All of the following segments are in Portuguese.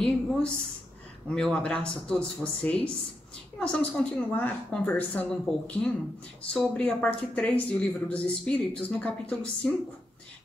Amigos. O meu abraço a todos vocês. E nós vamos continuar conversando um pouquinho sobre a parte 3 do Livro dos Espíritos, no capítulo 5,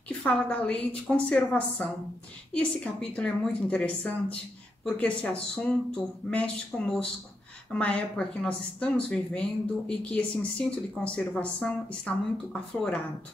que fala da lei de conservação. E esse capítulo é muito interessante porque esse assunto mexe conosco. É uma época que nós estamos vivendo e que esse instinto de conservação está muito aflorado.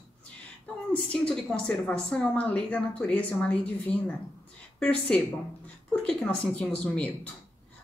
Então, o instinto de conservação é uma lei da natureza, é uma lei divina. Percebam, por que, que nós sentimos medo?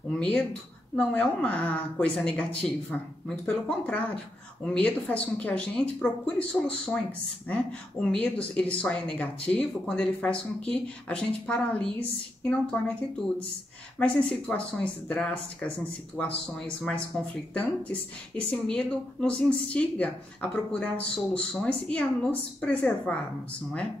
O medo não é uma coisa negativa, muito pelo contrário. O medo faz com que a gente procure soluções, né? O medo ele só é negativo quando ele faz com que a gente paralise e não tome atitudes. Mas em situações drásticas, em situações mais conflitantes, esse medo nos instiga a procurar soluções e a nos preservarmos, não é?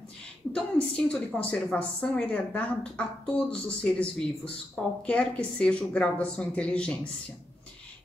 Então, o instinto de conservação ele é dado a todos os seres vivos, qualquer que seja o grau da sua inteligência.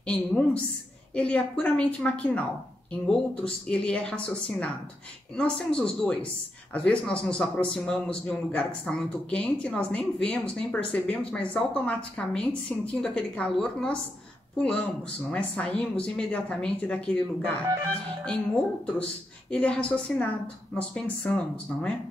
Em uns, ele é puramente maquinal, em outros, ele é raciocinado. Nós temos os dois. Às vezes nós nos aproximamos de um lugar que está muito quente, nós nem vemos, nem percebemos, mas automaticamente, sentindo aquele calor, nós pulamos, não é? Saímos imediatamente daquele lugar. Em outros, ele é raciocinado, nós pensamos, não é?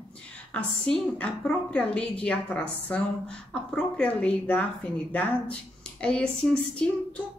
Assim, a própria lei de atração, a própria lei da afinidade, é esse instinto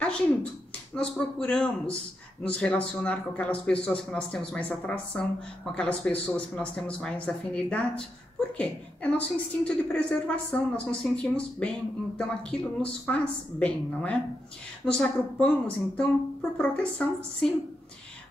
agindo. Nós procuramos nos relacionar com aquelas pessoas que nós temos mais atração, com aquelas pessoas que nós temos mais afinidade. Por quê? É nosso instinto de preservação, nós nos sentimos bem, então aquilo nos faz bem, não é? Nos agrupamos então por proteção, sim.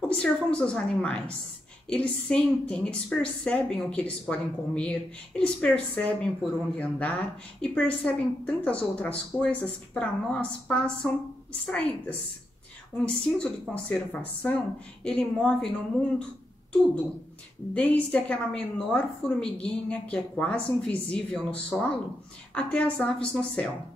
Observamos os animais. Eles sentem, eles percebem o que eles podem comer, eles percebem por onde andar e percebem tantas outras coisas que para nós passam distraídas. O instinto de conservação, ele move no mundo tudo, desde aquela menor formiguinha que é quase invisível no solo, até as aves no céu.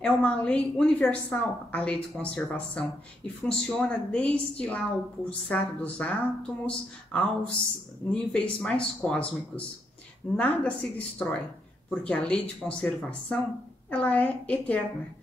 É uma lei universal, a lei de conservação, e funciona desde lá o pulsar dos átomos aos níveis mais cósmicos. Nada se destrói, porque a lei de conservação, ela é eterna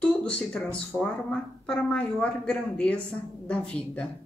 tudo se transforma para a maior grandeza da vida.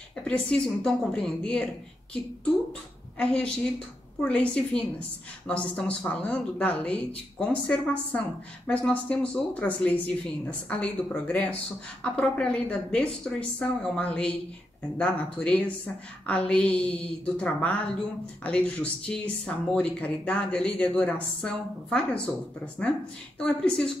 É preciso então compreender que tudo é regido por leis divinas. Nós estamos falando da lei de conservação, mas nós temos outras leis divinas. A lei do progresso, a própria lei da destruição é uma lei da natureza, a lei do trabalho, a lei de justiça, amor e caridade, a lei de adoração, várias outras, né? Então é preciso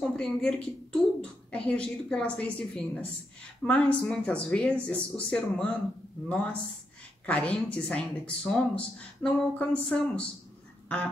compreender que tudo é regido pelas leis divinas. Mas muitas vezes o ser humano, nós, carentes ainda que somos, não alcançamos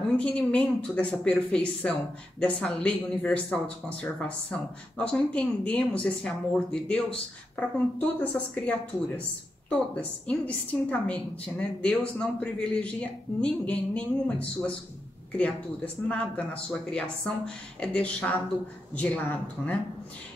o entendimento dessa perfeição, dessa lei universal de conservação. Nós não entendemos esse amor de Deus para com todas as criaturas todas, indistintamente, né? Deus não privilegia ninguém, nenhuma de suas criaturas, nada na sua criação é deixado de lado, né?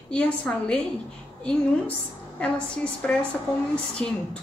E essa lei, em uns, ela se expressa como instinto,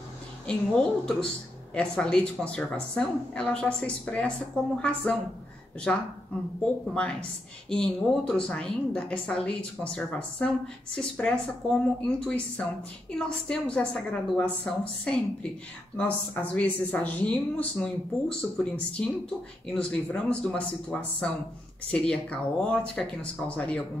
em outros, essa lei de conservação, ela já se expressa como razão, já um pouco mais. E em outros ainda, essa lei de conservação se expressa como intuição. E nós temos essa graduação sempre. Nós às vezes agimos no impulso por instinto e nos livramos de uma situação que seria caótica, que nos causaria algum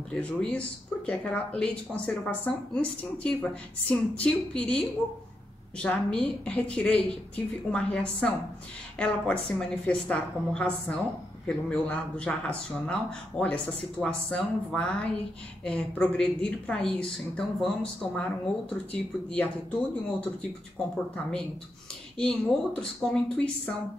prejuízo, porque aquela lei de conservação instintiva. Senti o perigo, já me retirei, tive uma reação. Ela pode se manifestar como razão, pelo meu lado já racional, olha, essa situação vai é, progredir para isso, então vamos tomar um outro tipo de atitude, um outro tipo de comportamento. E em outros, como intuição,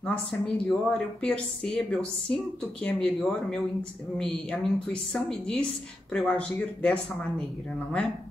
nossa, é melhor, eu percebo, eu sinto que é melhor, meu, me, a minha intuição me diz para eu agir dessa maneira, não é?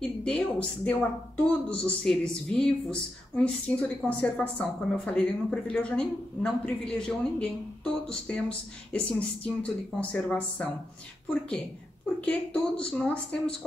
E Deus deu a todos os seres vivos um instinto de conservação. Como eu falei, ele não privilegiou, nem, não privilegiou ninguém. Todos temos esse instinto de conservação. Por quê? Porque todos nós temos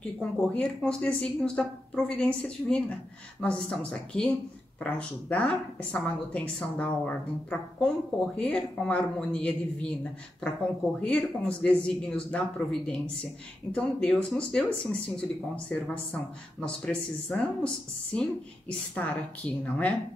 que concorrer com os desígnios da providência divina. Nós estamos aqui para ajudar essa manutenção da ordem, para concorrer com a harmonia divina, para concorrer com os desígnios da providência. Então Deus nos deu esse instinto de conservação. Nós precisamos sim estar aqui, não é?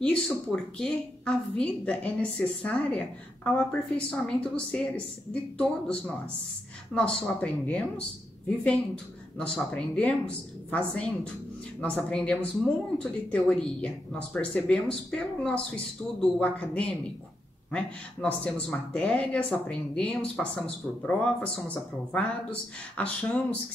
Isso porque a vida é necessária ao aperfeiçoamento dos seres, de todos nós. Nós só aprendemos vivendo, nós só aprendemos fazendo. Nós aprendemos muito de teoria, nós percebemos pelo nosso estudo acadêmico. Né? Nós temos matérias, aprendemos, passamos por provas, somos aprovados, achamos que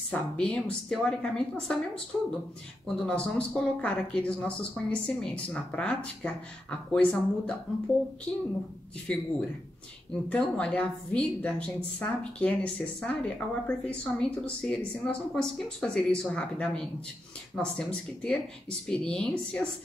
sabemos, teoricamente nós sabemos tudo. Quando nós vamos colocar aqueles nossos conhecimentos na prática, a coisa muda um pouquinho de figura. Então, olha, a vida a gente sabe que é necessária ao aperfeiçoamento dos seres e nós não conseguimos fazer isso rapidamente. Nós temos que ter experiências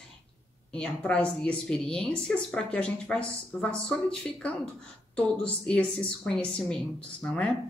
em atrás de experiências para que a gente vai, vá solidificando todos esses conhecimentos, não é?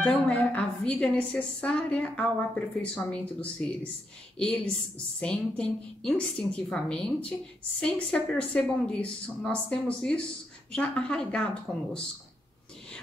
Então, é, a vida é necessária ao aperfeiçoamento dos seres. Eles sentem instintivamente, sem que se apercebam disso. Nós temos isso já arraigado conosco.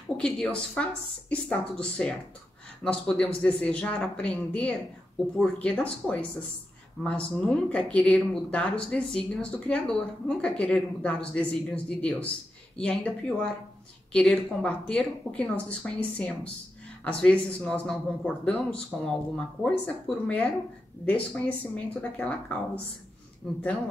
O que Deus faz, está tudo certo. Nós podemos desejar aprender o porquê das coisas, mas nunca querer mudar os desígnios do Criador, nunca querer mudar os desígnios de Deus. E ainda pior, querer combater o que nós desconhecemos. Às vezes nós não concordamos com alguma coisa por mero desconhecimento daquela causa. Então,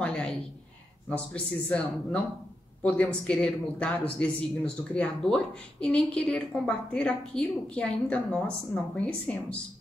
olha aí, nós precisamos, não podemos querer mudar os desígnios do Criador e nem querer combater aquilo que ainda nós não conhecemos.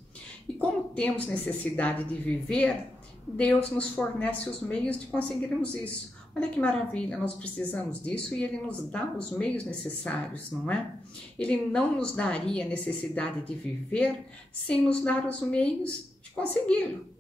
E como temos necessidade de viver, Deus nos fornece os meios de conseguirmos isso. Olha que maravilha, nós precisamos disso e Ele nos dá os meios necessários, não é? Ele não nos daria necessidade de viver sem nos dar os meios de consegui-lo.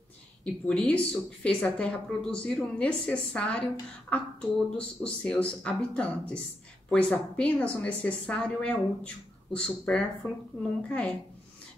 E por isso fez a terra produzir o necessário a todos os seus habitantes, pois apenas o necessário é útil, o supérfluo nunca é.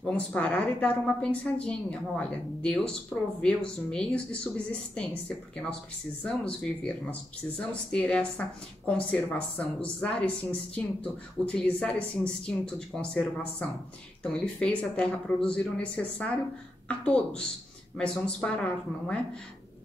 Vamos parar e dar uma pensadinha. Olha, Deus provê os meios de subsistência, porque nós precisamos viver, nós precisamos ter essa conservação, usar esse instinto, utilizar esse instinto de conservação. Então, ele fez a terra produzir o necessário a todos, mas vamos parar, não é?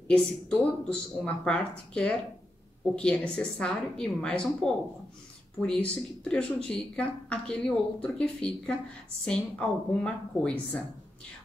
Esse todos, uma parte quer o que é necessário e mais um pouco. Por isso que prejudica aquele outro que fica sem alguma coisa.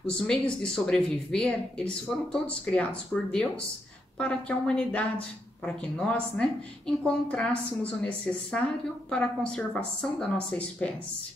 Os meios de sobreviver, eles foram todos criados por Deus para que a humanidade, para que nós, né, encontrássemos o necessário para a conservação da nossa espécie.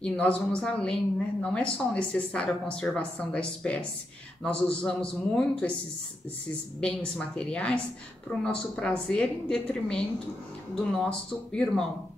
E nós vamos além, né? Não é só necessário a conservação da espécie. Nós usamos muito esses, esses bens materiais para o nosso prazer em detrimento do nosso irmão.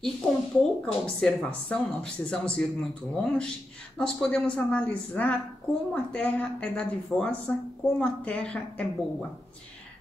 E com pouca observação, não precisamos ir muito longe, nós podemos analisar como a terra é dadivosa, como a terra é boa.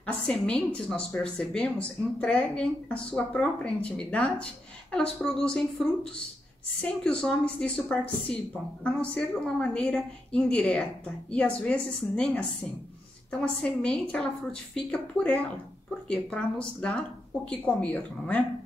As sementes, nós percebemos, entreguem a sua própria intimidade, elas produzem frutos sem que os homens disso participam, a não ser de uma maneira indireta e às vezes nem assim. Então a semente ela frutifica por ela. Por quê? Para nos dar o que comer, não é?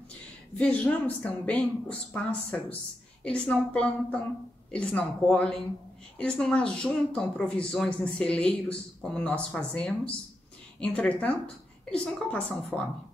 Vejamos também os pássaros. Eles não plantam, eles não colhem, eles não ajuntam provisões em celeiros como nós fazemos. Entretanto, eles nunca passam fome.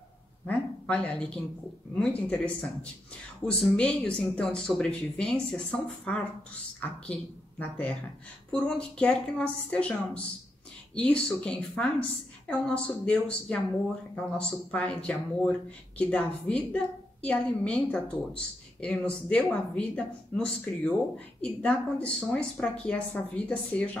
Né? Olha ali que muito interessante. Os meios então de sobrevivência são fartos aqui na Terra, por onde quer que nós estejamos. Isso quem faz é o nosso Deus de amor, é o nosso Pai de amor que dá vida e alimenta a todos. Ele nos deu a vida, nos criou e dá condições para que essa vida seja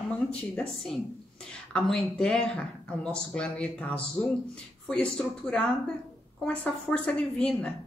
mantida assim. A Mãe Terra, o nosso planeta azul, foi estruturada com essa força divina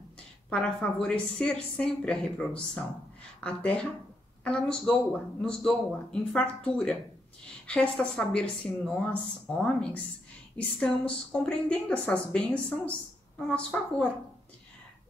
para favorecer sempre a reprodução. A Terra, ela nos doa, nos doa em fartura. Resta saber se nós, homens, estamos compreendendo essas bênçãos a nosso favor.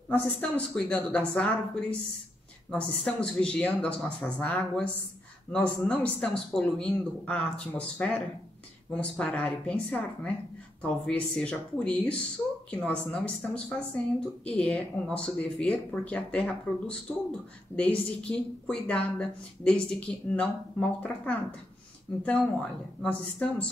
Nós estamos cuidando das árvores, nós estamos vigiando as nossas águas, nós não estamos poluindo a atmosfera? Vamos parar e pensar, né? Talvez seja por isso que nós não estamos fazendo e é o nosso dever, porque a terra produz tudo, desde que cuidada, desde que não maltratada. Então, olha, nós estamos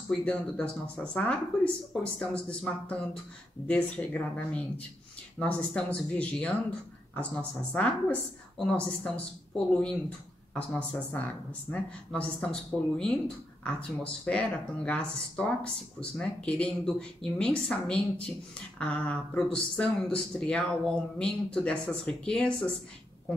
cuidando das nossas árvores ou estamos desmatando desregradamente? Nós estamos vigiando as nossas águas ou nós estamos poluindo as nossas águas, né? Nós estamos poluindo a atmosfera com gases tóxicos, né? Querendo imensamente a produção industrial, o aumento dessas riquezas com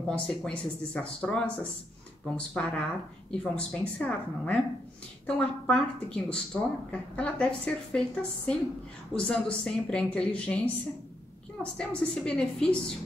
consequências desastrosas. Vamos parar e vamos pensar, não é? Então, a parte que nos toca, ela deve ser feita sim, usando sempre a inteligência, que nós temos esse benefício,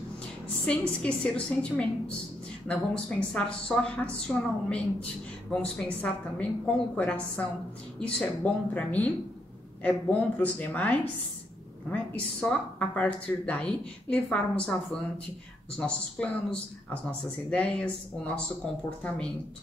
sem esquecer os sentimentos. Não vamos pensar só racionalmente, vamos pensar também com o coração. Isso é bom para mim? É bom para os demais? É? E só a partir daí levarmos avante os nossos planos, as nossas ideias, o nosso comportamento.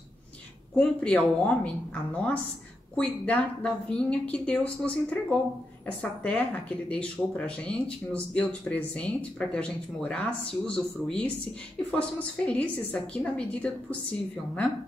Cumpre ao homem, a nós, cuidar da vinha que Deus nos entregou. Essa terra que ele deixou para a gente, que nos deu de presente para que a gente morasse, usufruísse e fôssemos felizes aqui na medida do possível, né?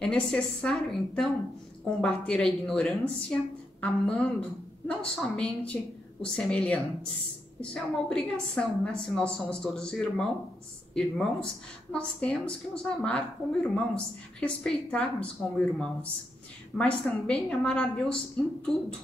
É necessário, então, combater a ignorância, amando não somente os semelhantes. Isso é uma obrigação, né? Se nós somos todos irmãos, irmãos, nós temos que nos amar como irmãos, respeitarmos como irmãos, mas também amar a Deus em tudo,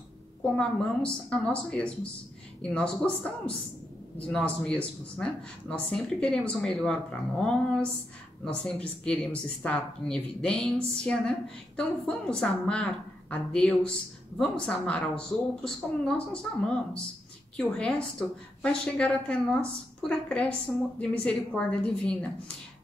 como amamos a nós mesmos. E nós gostamos de nós mesmos, né? Nós sempre queremos o melhor para nós, nós sempre queremos estar em evidência, né? Então vamos amar a Deus, vamos amar aos outros como nós nos amamos que o resto vai chegar até nós por acréscimo de misericórdia divina.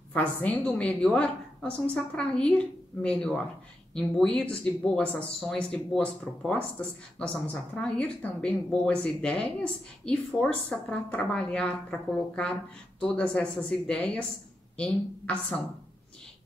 Fazendo o melhor, nós vamos atrair melhor. Imbuídos de boas ações, de boas propostas, nós vamos atrair também boas ideias e força para trabalhar, para colocar todas essas ideias em ação.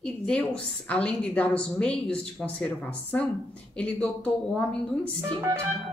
E Deus, além de dar os meios de conservação, ele dotou o homem do instinto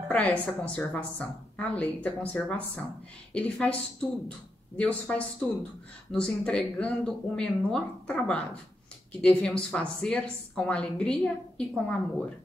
para essa conservação, a lei da conservação. Ele faz tudo, Deus faz tudo, nos entregando o menor trabalho que devemos fazer com alegria e com amor.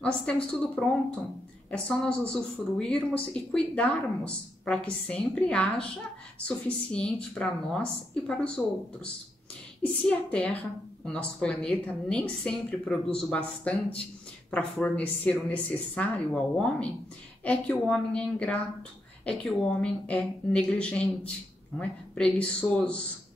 Nós temos tudo pronto, é só nós usufruirmos e cuidarmos para que sempre haja suficiente para nós e para os outros. E se a Terra o nosso planeta nem sempre produz o bastante para fornecer o necessário ao homem, é que o homem é ingrato, é que o homem é negligente, não é? preguiçoso.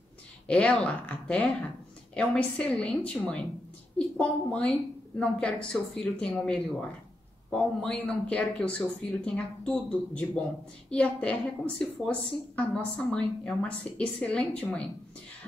Ela, a terra, é uma excelente mãe. E qual mãe não quer que seu filho tenha o melhor? Qual mãe não quer que o seu filho tenha tudo de bom? E a terra é como se fosse a nossa mãe, é uma excelente mãe.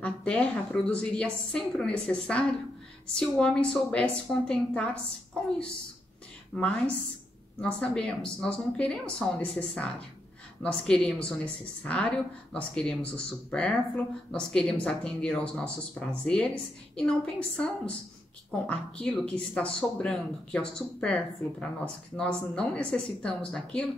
A terra produziria sempre o necessário se o homem soubesse contentar-se com isso. Mas nós sabemos, nós não queremos só o necessário. Nós queremos o necessário, nós queremos o supérfluo, nós queremos atender aos nossos prazeres e não pensamos que com aquilo que está sobrando, que é o supérfluo para nós, que nós não necessitamos daquilo,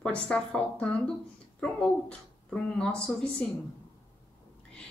pode estar faltando para um outro, para um nosso vizinho.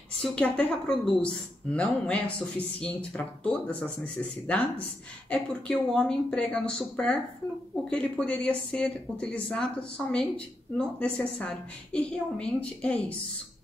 Se o que a terra produz não é suficiente para todas as necessidades, é porque o homem emprega no supérfluo o que ele poderia ser utilizado somente no necessário. E realmente é isso.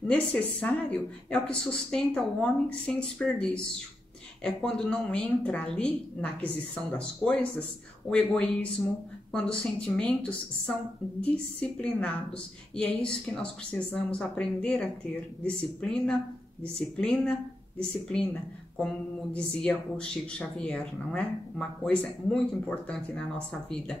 Necessário é o que sustenta o homem sem desperdício é quando não entra ali na aquisição das coisas o egoísmo, quando os sentimentos são disciplinados. E é isso que nós precisamos aprender a ter: disciplina, disciplina, disciplina, como dizia o Chico Xavier, não é? Uma coisa muito importante na nossa vida,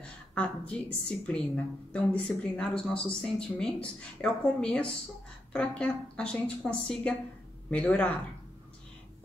a disciplina. Então, disciplinar os nossos sentimentos é o começo para que a gente consiga melhorar,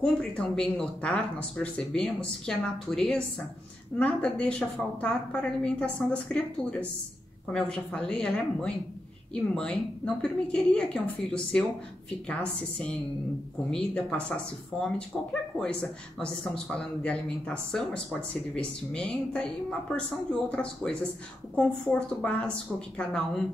Cumpre também notar, nós percebemos que a natureza nada deixa faltar para a alimentação das criaturas. Como eu já falei, ela é mãe. E mãe não permitiria que um filho seu ficasse sem comida, passasse fome, de qualquer coisa. Nós estamos falando de alimentação, mas pode ser de vestimenta e uma porção de outras coisas. O conforto básico que cada um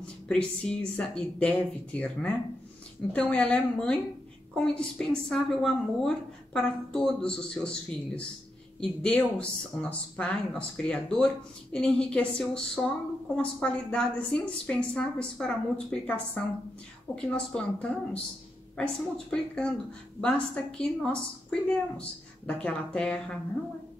precisa e deve ter, né? Então ela é mãe com indispensável amor para todos os seus filhos. E Deus, o nosso Pai, o nosso Criador, ele enriqueceu o solo com as qualidades indispensáveis para a multiplicação. O que nós plantamos vai se multiplicando, basta que nós cuidemos daquela terra, não é?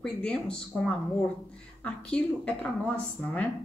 Cuidemos com amor. Aquilo é para nós, não é?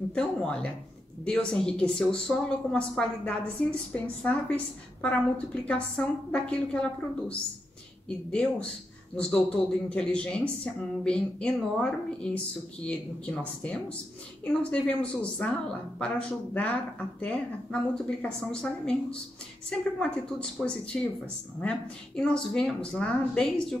Então, olha, Deus enriqueceu o solo com as qualidades indispensáveis para a multiplicação daquilo que ela produz. E Deus nos dotou de inteligência, um bem enorme, isso que, que nós temos, e nós devemos usá-la para ajudar a terra na multiplicação dos alimentos, sempre com atitudes positivas, não é? E nós vemos lá, desde o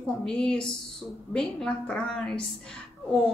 começo, bem lá atrás,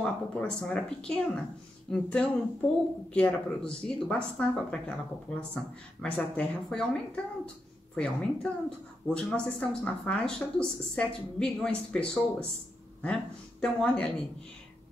a população era pequena, então, um pouco que era produzido bastava para aquela população, mas a terra foi aumentando foi aumentando. Hoje nós estamos na faixa dos 7 bilhões de pessoas, né? Então, olha ali,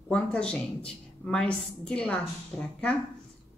quanta gente. Mas de lá para cá,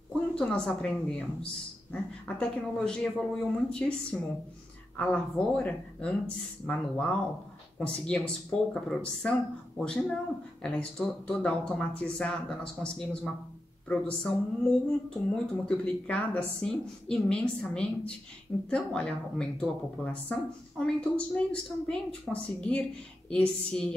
quanto nós aprendemos, né? A tecnologia evoluiu muitíssimo. A lavoura, antes manual, conseguíamos pouca produção, hoje não, ela é toda automatizada, nós conseguimos uma produção muito, muito multiplicada assim, imensamente. Então, olha, aumentou a população, aumentou os meios também de conseguir esse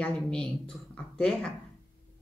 alimento. A terra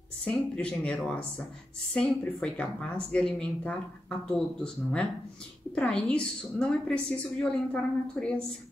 sempre generosa, sempre foi capaz de alimentar a todos, não é? E para isso não é preciso violentar a natureza.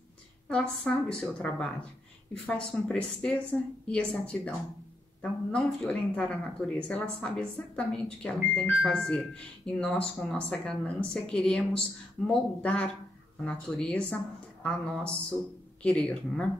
Ela sabe o seu trabalho e faz com presteza e exatidão. Então, não violentar a natureza, ela sabe exatamente o que ela tem que fazer. E nós, com nossa ganância, queremos moldar a natureza a nosso querer, né?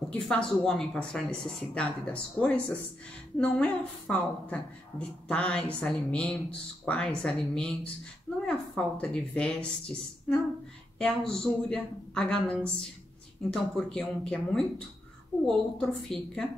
O que faz o homem passar necessidade das coisas não é a falta de tais alimentos, quais alimentos, não é a falta de vestes, não, é a usúria, a ganância. Então, porque um quer muito, o outro fica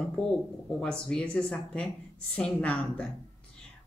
com pouco, ou às vezes até sem nada.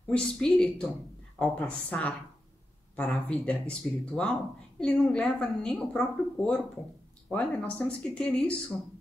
O espírito, ao passar para a vida espiritual, ele não leva nem o próprio corpo. Olha, nós temos que ter isso,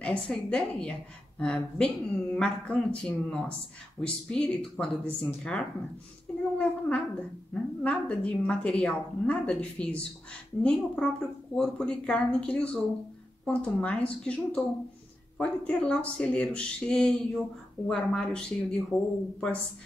essa ideia uh, bem marcante em nós. O espírito, quando desencarna, ele não leva nada, né? nada de material, nada de físico, nem o próprio corpo de carne que ele usou, quanto mais o que juntou. Pode ter lá o celeiro cheio, o armário cheio de roupas,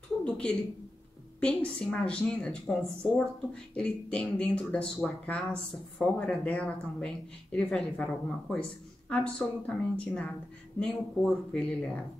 tudo que ele pensa, imagina de conforto, ele tem dentro da sua casa, fora dela também. Ele vai levar alguma coisa? Absolutamente nada, nem o corpo ele leva.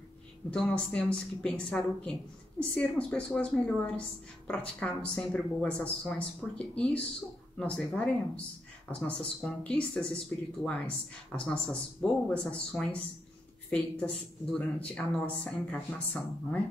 Então nós temos que pensar o quê? Em sermos pessoas melhores, praticarmos sempre boas ações, porque isso nós levaremos as nossas conquistas espirituais, as nossas boas ações feitas durante a nossa encarnação, não é?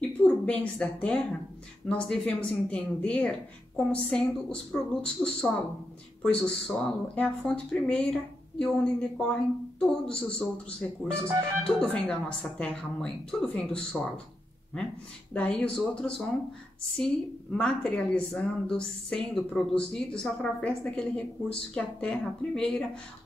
E por bens da terra, nós devemos entender como sendo os produtos do solo, pois o solo é a fonte primeira de onde decorrem todos os outros recursos. Tudo vem da nossa terra mãe, tudo vem do solo. Né? Daí os outros vão se materializando, sendo produzidos através daquele recurso que a terra primeira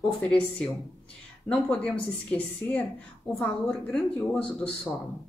ofereceu. Não podemos esquecer o valor grandioso do solo,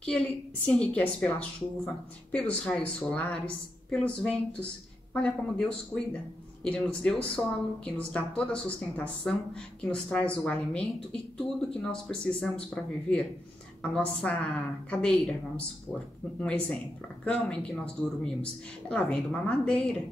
que ele se enriquece pela chuva, pelos raios solares, pelos ventos. Olha como Deus cuida. Ele nos deu o solo, que nos dá toda a sustentação, que nos traz o alimento e tudo que nós precisamos para viver a nossa cadeira, vamos supor, um exemplo, a cama em que nós dormimos, ela vem de uma madeira.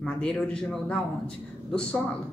Madeira originou da onde? Do solo.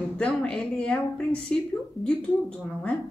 Então, ele é o princípio de tudo, não é?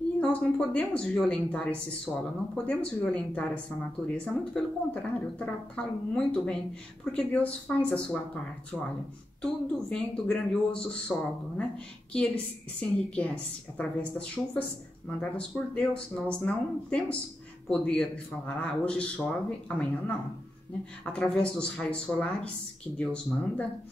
E nós não podemos violentar esse solo, não podemos violentar essa natureza, muito pelo contrário, tratá-lo muito bem, porque Deus faz a sua parte, olha. Tudo vem do grandioso solo, né? Que ele se enriquece através das chuvas, mandadas por Deus. Nós não temos poder de falar, ah, hoje chove, amanhã não. né? através dos raios solares que Deus manda,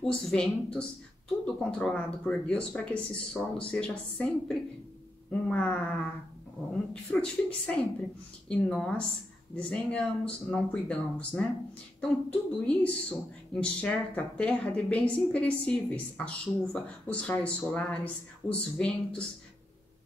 os ventos, tudo controlado por Deus para que esse solo seja sempre uma um, que frutifique sempre. E nós desenhamos, não cuidamos, né? Então, tudo isso enxerta a terra de bens imperecíveis. A chuva, os raios solares, os ventos,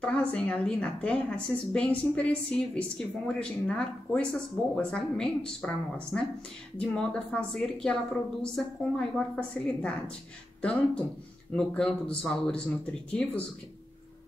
trazem ali na terra esses bens imperecíveis que vão originar coisas boas, alimentos para nós, né? De modo a fazer que ela produza com maior facilidade, tanto no campo dos valores nutritivos, o que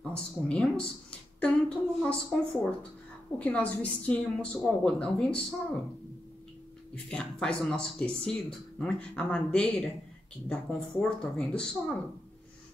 nós comemos, tanto no nosso conforto o que nós vestimos, o algodão vem do solo e faz o nosso tecido, não é? A madeira que dá conforto vem do solo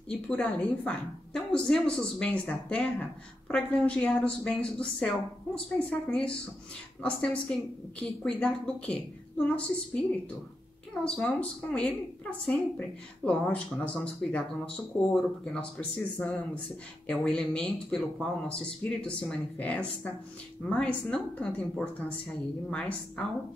e por ali vai. Então usemos os bens da terra para granjear os bens do céu. Vamos pensar nisso. Nós temos que, que cuidar do quê? Do nosso espírito, nós vamos com ele para sempre. Lógico, nós vamos cuidar do nosso corpo, porque nós precisamos, é o elemento pelo qual o nosso espírito se manifesta, mas não tanta importância a ele, mas ao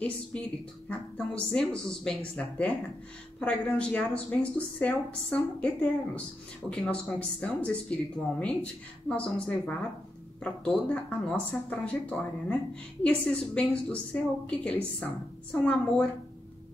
espírito. Tá? Então, usemos os bens da terra para granjear os bens do céu, que são eternos. O que nós conquistamos espiritualmente, nós vamos levar para toda a nossa trajetória, né? E esses bens do céu, o que, que eles são? São amor,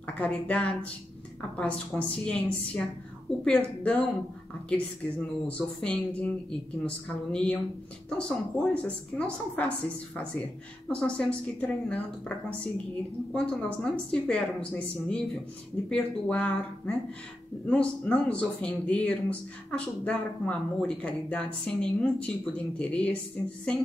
a caridade, a paz de consciência, o perdão àqueles que nos ofendem e que nos caluniam. Então, são coisas que não são fáceis de fazer. Nós, nós temos que ir treinando para conseguir. Enquanto nós não estivermos nesse nível de perdoar, né? Nos, não nos ofendermos, ajudar com amor e caridade, sem nenhum tipo de interesse, sem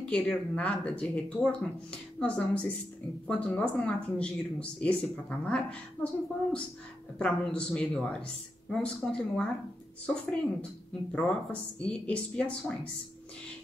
querer nada de retorno, nós vamos, enquanto nós não atingirmos esse patamar, nós não vamos para mundos melhores. Vamos continuar sofrendo em provas e expiações.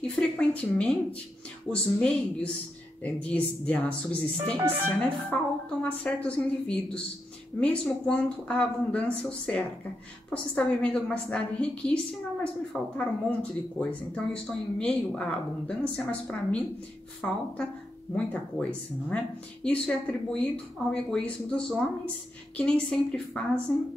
E frequentemente os meios eh, de, de subsistência né, faltam a certos indivíduos, mesmo quando a abundância o cerca. Posso estar vivendo numa cidade riquíssima, mas me faltar um monte de coisa. Então eu estou em meio à abundância, mas para mim falta muita coisa, não é? Isso é atribuído ao egoísmo dos homens que nem sempre fazem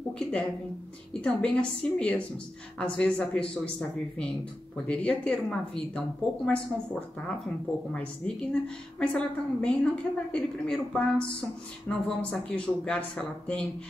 o que devem e também a si mesmos. Às vezes a pessoa está vivendo, poderia ter uma vida um pouco mais confortável, um pouco mais digna, mas ela também não quer dar aquele primeiro passo. Não vamos aqui julgar se ela tem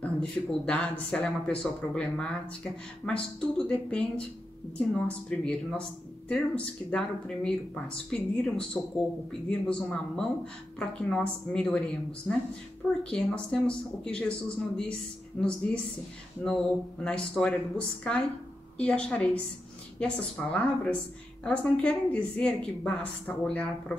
ah, dificuldades, se ela é uma pessoa problemática, mas tudo depende de nós primeiro. Nós termos que dar o primeiro passo, pedirmos socorro, pedirmos uma mão para que nós melhoremos, né? Porque nós temos o que Jesus nos disse, nos disse no, na história do buscai e achareis. E essas palavras, elas não querem dizer que basta olhar para o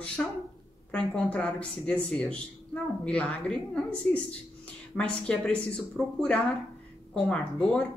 chão para encontrar o que se deseja. Não, milagre não existe. Mas que é preciso procurar com ardor,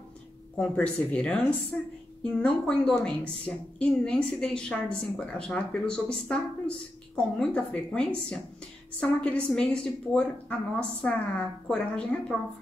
com perseverança e não com indolência, e nem se deixar desencorajar pelos obstáculos que, com muita frequência, são aqueles meios de pôr a nossa coragem à prova,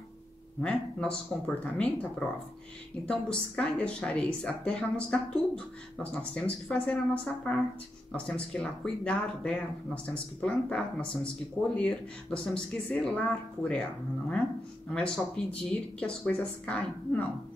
não é? Nosso comportamento à prova. Então, buscar e achareis, a terra nos dá tudo, nós, nós temos que fazer a nossa parte, nós temos que ir lá cuidar dela, nós temos que plantar, nós temos que colher, nós temos que zelar por ela, não é? Não é só pedir que as coisas caem, não.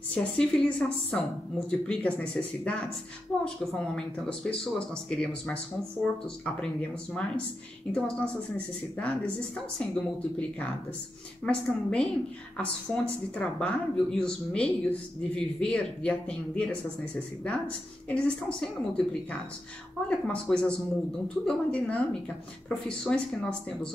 Se a civilização multiplica as necessidades, lógico, vão aumentando as pessoas, nós queremos mais confortos, aprendemos mais, então as nossas necessidades estão sendo multiplicadas, mas também as fontes de trabalho e os meios de viver, de atender essas necessidades, eles estão sendo multiplicados. Olha como as coisas mudam, tudo é uma dinâmica. Profissões que nós temos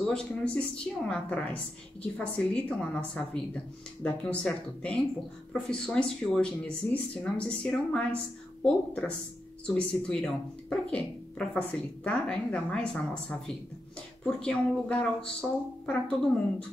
hoje que não existiam lá atrás e que facilitam a nossa vida. Daqui a um certo tempo, profissões que hoje existem não existirão mais, outras substituirão. Para quê? Para facilitar ainda mais a nossa vida. Porque é um lugar ao sol para todo mundo.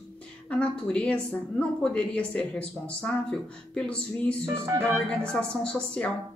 A natureza não poderia ser responsável pelos vícios da organização social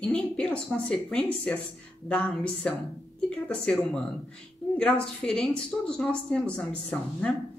e nem pelas consequências da ambição de cada ser humano. Em graus diferentes, todos nós temos ambição, né?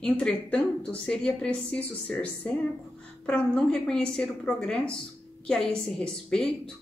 Entretanto, seria preciso ser cego para não reconhecer o progresso que a esse respeito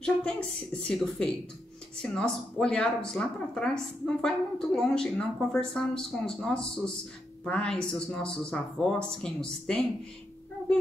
já tem sido feito. se nós olharmos lá para trás, não vai muito longe, não conversarmos com os nossos pais, os nossos avós, quem os tem,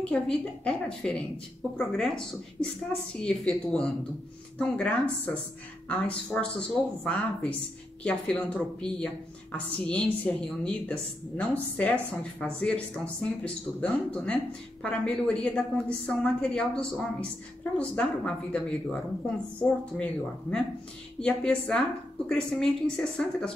que a vida era diferente. O progresso está se efetuando. Então, graças a esforços louváveis que a filantropia, a ciência reunidas não cessam de fazer, estão sempre estudando, né, para a melhoria da condição material dos homens, para nos dar uma vida melhor, um conforto melhor, né? E apesar do crescimento incessante das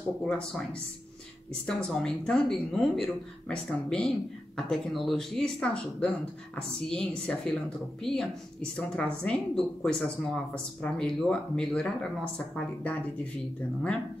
populações, estamos aumentando em número, mas também a tecnologia está ajudando, a ciência, a filantropia estão trazendo coisas novas para melhor, melhorar a nossa qualidade de vida, não é?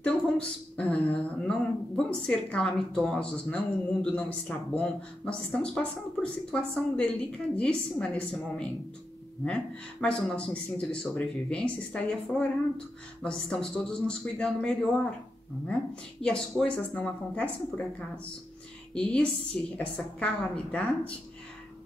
Então vamos, uh, não vamos ser calamitosos, não, o mundo não está bom. Nós estamos passando por situação delicadíssima nesse momento. Né? Mas o nosso instinto de sobrevivência está aí aflorado. Nós estamos todos nos cuidando melhor, não é? E as coisas não acontecem por acaso. E esse, essa calamidade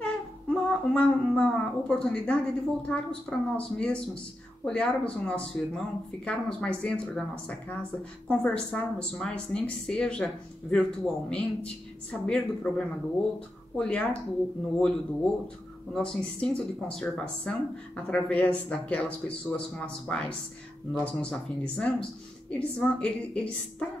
é uma, uma, uma oportunidade de voltarmos para nós mesmos, olharmos o nosso irmão, ficarmos mais dentro da nossa casa, conversarmos mais, nem que seja virtualmente, saber do problema do outro, olhar no, olho do outro, o nosso instinto de conservação, através daquelas pessoas com as quais nós nos afinizamos, eles vão, ele, ele está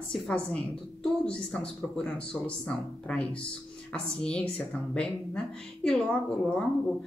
se fazendo, todos estamos procurando solução para isso. A ciência também, né? E logo, logo,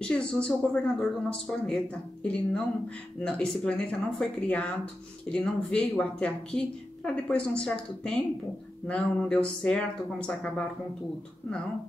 Jesus é o governador do nosso planeta. Ele não, não esse planeta não foi criado, ele não veio até aqui para depois de um certo tempo, não, não deu certo, vamos acabar com tudo. Não.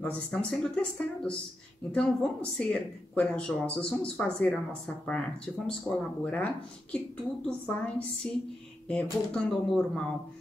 Nós estamos sendo testados. Então, vamos ser corajosos, vamos fazer a nossa parte, vamos colaborar, que tudo vai se é, voltando ao normal.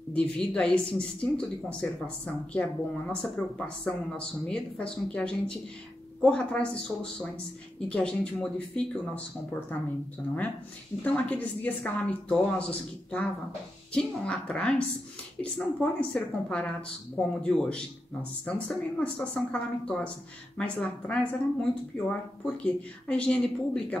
Devido a esse instinto de conservação, que é bom, a nossa preocupação, o nosso medo faz com que a gente corra atrás de soluções e que a gente modifique o nosso comportamento, não é? Então, aqueles dias calamitosos que estavam tinham lá atrás, eles não podem ser comparados como o de hoje. Nós estamos também numa situação calamitosa, mas lá atrás era muito pior, porque a higiene pública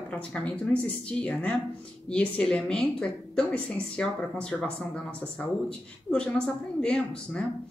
praticamente não existia, né? E esse elemento é tão essencial para a conservação da nossa saúde, e hoje nós aprendemos, né?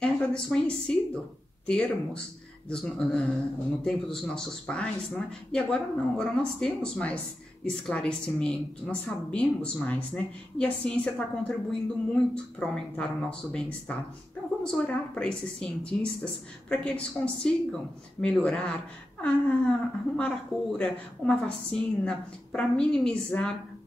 Era desconhecido termos dos, uh, no tempo dos nossos pais, não é? E agora não, agora nós temos mais esclarecimento, nós sabemos mais, né? E a ciência está contribuindo muito para aumentar o nosso bem-estar. Então vamos orar para esses cientistas, para que eles consigam melhorar, ah, arrumar a cura, uma vacina, para minimizar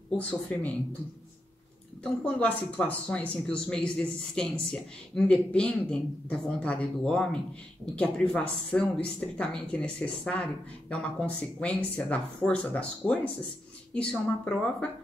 o sofrimento. Então, quando há situações em que os meios de existência independem da vontade do homem e que a privação do estritamente necessário é uma consequência da força das coisas, isso é uma prova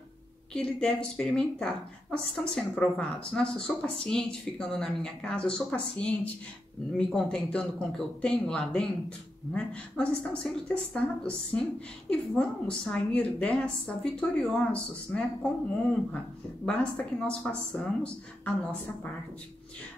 que ele deve experimentar. Nós estamos sendo provados. Nossa, eu sou paciente ficando na minha casa, eu sou paciente me contentando com o que eu tenho lá dentro. Né? Nós estamos sendo testados, sim, e vamos sair dessa vitoriosos, né? com honra. Basta que nós façamos a nossa parte.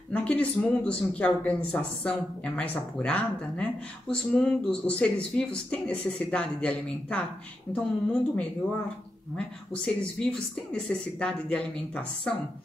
Naqueles mundos em que a organização é mais apurada, né? os mundos, os seres vivos têm necessidade de alimentar, então um mundo melhor, não é? os seres vivos têm necessidade de alimentação,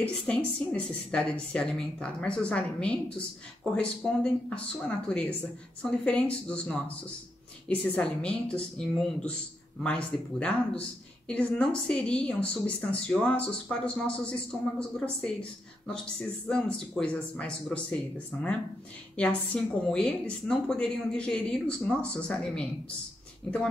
eles têm sim necessidade de se alimentar, mas os alimentos correspondem à sua natureza, são diferentes dos nossos. Esses alimentos em mundos mais depurados, eles não seriam substanciosos para os nossos estômagos grosseiros. Nós precisamos de coisas mais grosseiras, não é? E assim como eles, não poderiam digerir os nossos alimentos. Então, à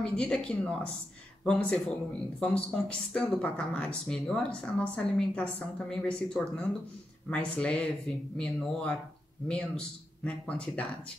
medida que nós vamos evoluindo, vamos conquistando patamares melhores, a nossa alimentação também vai se tornando mais leve, menor, menos né, quantidade.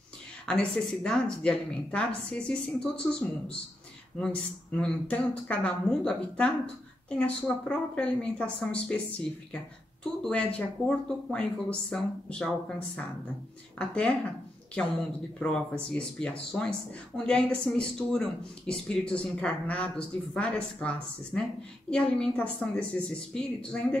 A necessidade de alimentar-se existe em todos os mundos. No, no entanto, cada mundo habitado tem a sua própria alimentação específica. Tudo é de acordo com a evolução já alcançada. A Terra que é um mundo de provas e expiações, onde ainda se misturam espíritos encarnados de várias classes, né? E a alimentação desses espíritos ainda é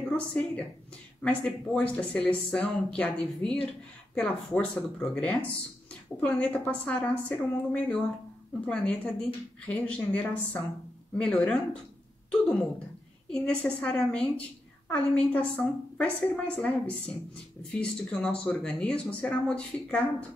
grosseira. Mas depois da seleção que há de vir pela força do progresso, o planeta passará a ser um mundo melhor, um planeta de regeneração. melhorando, tudo muda. E necessariamente a alimentação vai ser mais leve, sim, visto que o nosso organismo será modificado.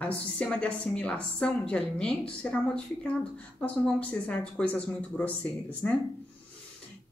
O sistema de assimilação de alimentos será modificado. Nós não vamos precisar de coisas muito grosseiras, né?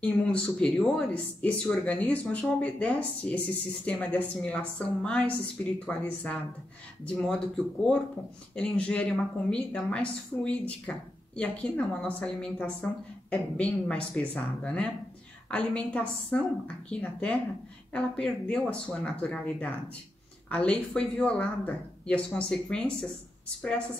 Em mundos superiores, esse organismo já obedece esse sistema de assimilação mais espiritualizada, de modo que o corpo ele ingere uma comida mais fluídica. E aqui não, a nossa alimentação é bem mais pesada, né? A alimentação aqui na Terra, ela perdeu a sua naturalidade. A lei foi violada e as consequências expressas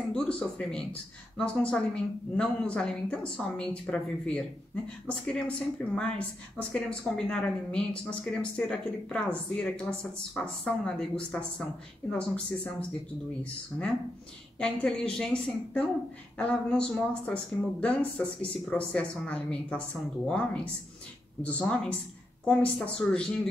em duros sofrimentos. Nós não nos alimentamos somente para viver, né? nós queremos sempre mais, nós queremos combinar alimentos, nós queremos ter aquele prazer, aquela satisfação na degustação e nós não precisamos de tudo isso, né? E a inteligência, então, ela nos mostra que mudanças que se processam na alimentação do homens, dos homens, como está surgindo o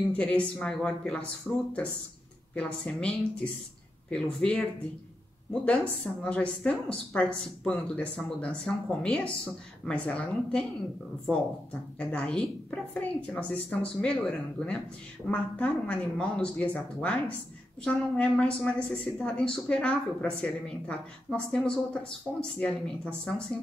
interesse maior pelas frutas, pelas sementes, pelo verde. Mudança, nós já estamos participando dessa mudança. É um começo, mas ela não tem volta. É daí para frente, nós estamos melhorando, né? Matar um animal nos dias atuais já não é mais uma necessidade insuperável para se alimentar. Nós temos outras fontes de alimentação sem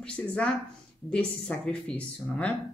precisar desse sacrifício, não é?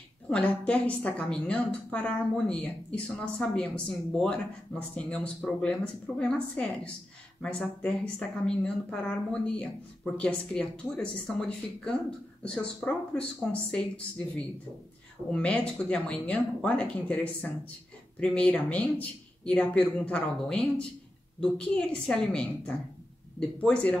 Olha, a Terra está caminhando para a harmonia. Isso nós sabemos, embora nós tenhamos problemas e problemas sérios. Mas a Terra está caminhando para a harmonia, porque as criaturas estão modificando os seus próprios conceitos de vida. O médico de amanhã, olha que interessante. Primeiramente, irá perguntar ao doente do que ele se alimenta. Depois irá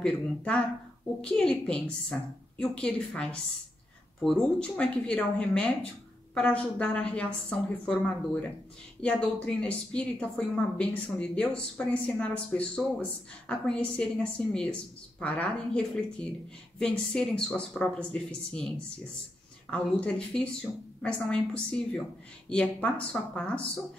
perguntar o que ele pensa e o que ele faz. Por último é que virá o remédio para ajudar a reação reformadora. E a doutrina espírita foi uma bênção de Deus para ensinar as pessoas a conhecerem a si mesmos, pararem e refletir, vencerem suas próprias deficiências. A luta é difícil, mas não é impossível, e é passo a passo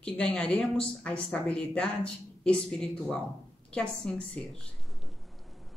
que ganharemos a estabilidade espiritual. Que assim seja.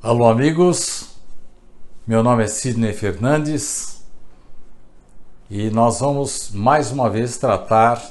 Alô, amigos. Meu nome é Sidney Fernandes e nós vamos mais uma vez tratar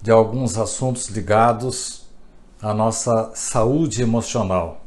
de alguns assuntos ligados à nossa saúde emocional.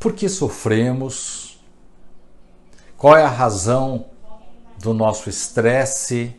Por que sofremos? Qual é a razão do nosso estresse,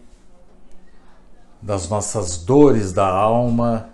das nossas dores da alma?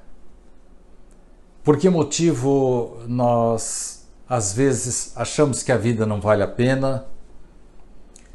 Por que motivo nós às vezes achamos que a vida não vale a pena?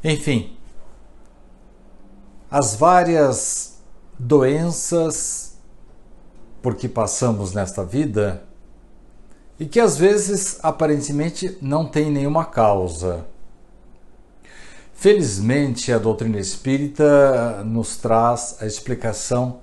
Enfim, as várias doenças por que passamos nesta vida e que às vezes aparentemente não tem nenhuma causa. Felizmente, a doutrina espírita nos traz a explicação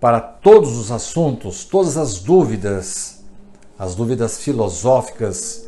para todos os assuntos, todas as dúvidas, as dúvidas filosóficas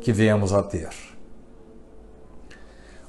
que venhamos a ter.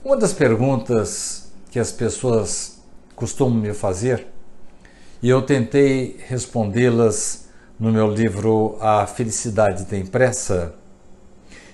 Uma das perguntas que as pessoas costumam me fazer, e eu tentei respondê-las no meu livro A Felicidade Tem Pressa,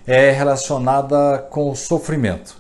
é relacionada com o sofrimento.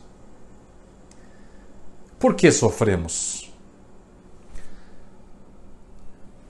Por que sofremos?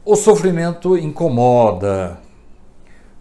O sofrimento incomoda,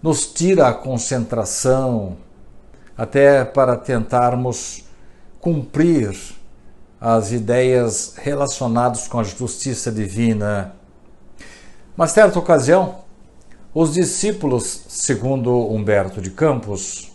nos tira a concentração, até para tentarmos cumprir as ideias relacionadas com a justiça divina. Mas, certa ocasião, os discípulos, segundo Humberto de Campos,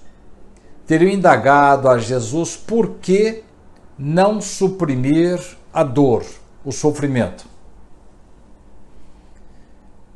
teriam indagado a Jesus por que não suprimir a dor, o sofrimento.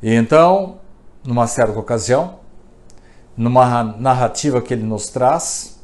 E então, numa certa ocasião, numa narrativa que ele nos traz,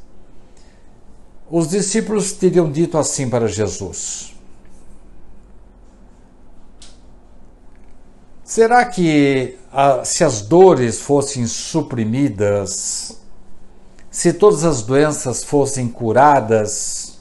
os discípulos teriam dito assim para Jesus: Será que se as dores fossem suprimidas, se todas as doenças fossem curadas,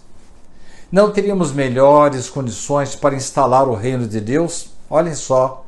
não teríamos melhores condições para instalar o reino de Deus? Olhem só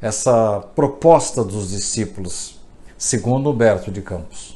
essa proposta dos discípulos, segundo Humberto de Campos.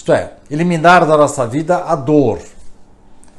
Isto é, eliminar da nossa vida a dor,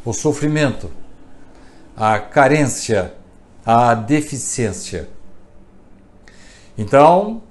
o sofrimento, a carência, a deficiência. Então,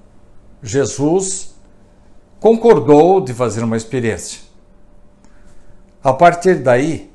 Jesus concordou de fazer uma experiência. A partir daí,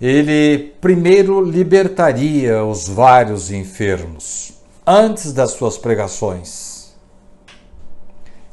ele primeiro libertaria os vários enfermos antes das suas pregações.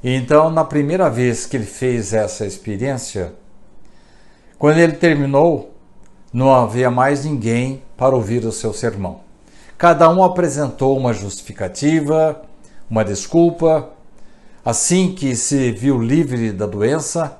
Então, na primeira vez que ele fez essa experiência, quando ele terminou, não havia mais ninguém para ouvir o seu sermão. Cada um apresentou uma justificativa, uma desculpa. Assim que se viu livre da doença,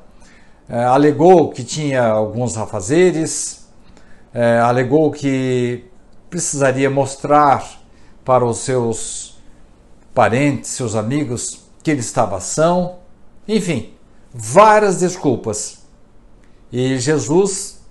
eh, alegou que tinha alguns afazeres, eh, alegou que precisaria mostrar para os seus parentes, seus amigos, que ele estava são. Enfim, várias desculpas. E Jesus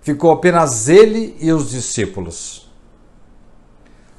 ficou apenas ele e os discípulos.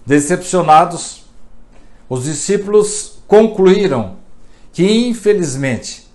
Decepcionados, os discípulos concluíram que, infelizmente,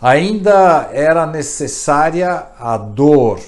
ainda era necessária a dor,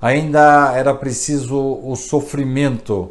ainda era preciso o sofrimento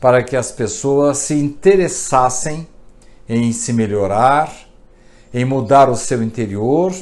para que as pessoas se interessassem em se melhorar, em mudar o seu interior,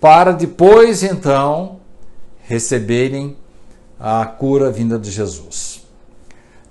para depois então receberem a cura vinda de Jesus.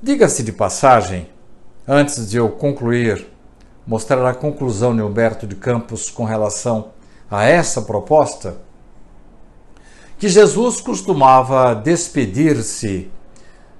Diga-se de passagem, antes de eu concluir, mostrar a conclusão de Humberto de Campos com relação a essa proposta, que Jesus costumava despedir-se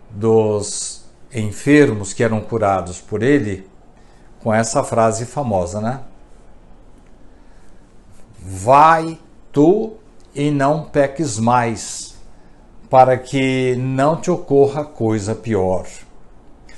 dos enfermos que eram curados por ele com essa frase famosa, né? Vai tu e não peques mais, para que não te ocorra coisa pior.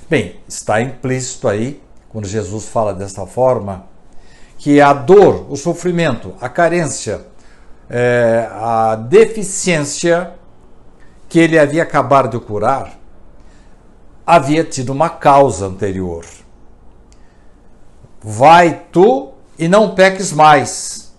Bem, está implícito aí, quando Jesus fala dessa forma, que a dor, o sofrimento, a carência, é, a deficiência que ele havia acabado de curar, havia tido uma causa anterior. Vai tu e não peques mais.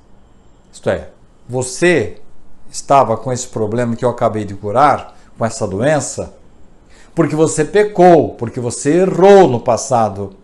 Isto é, você estava com esse problema que eu acabei de curar, com essa doença, porque você pecou, porque você errou no passado.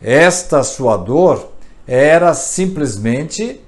Esta sua dor era simplesmente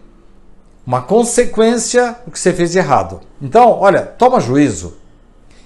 uma consequência do que você fez de errado. Então, olha, toma juízo.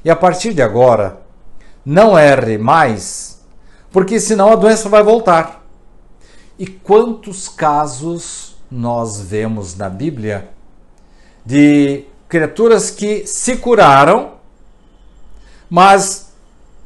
E a partir de agora, não erre mais, porque senão a doença vai voltar. E quantos casos nós vemos na Bíblia de criaturas que se curaram, mas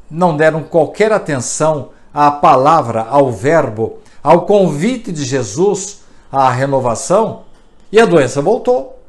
não deram qualquer atenção à palavra, ao verbo, ao convite de Jesus à renovação e a doença voltou.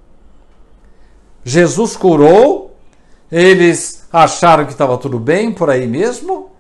Jesus curou, eles acharam que estava tudo bem por aí mesmo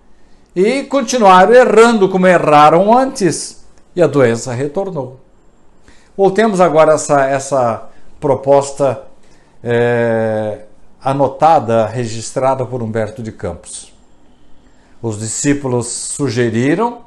e continuaram errando como erraram antes e a doença retornou. Voltemos agora a essa, essa proposta é, anotada, registrada por Humberto de Campos. Os discípulos sugeriram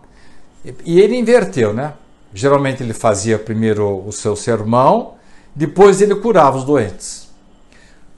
e ele inverteu, né? Geralmente ele fazia primeiro o seu sermão, depois ele curava os doentes.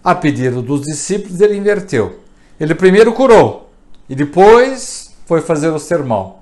A pedido dos discípulos, ele inverteu. Ele primeiro curou e depois foi fazer o sermão.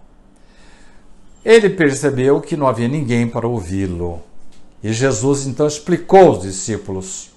Ele percebeu que não havia ninguém para ouvi-lo. E Jesus então explicou aos discípulos: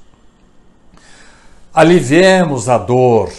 aliviemos a dor,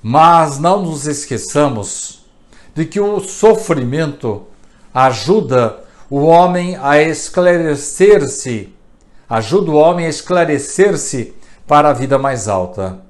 mas não nos esqueçamos de que o sofrimento ajuda o homem a esclarecer-se, ajuda o homem a esclarecer-se para a vida mais alta.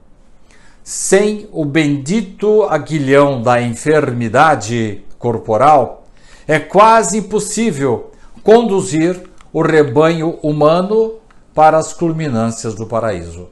Sem o bendito aguilhão da enfermidade corporal, é quase impossível conduzir o rebanho humano para as culminâncias do paraíso.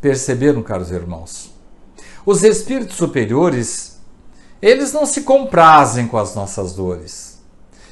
Perceberam, caros irmãos? Os espíritos superiores, eles não se comprazem com as nossas dores.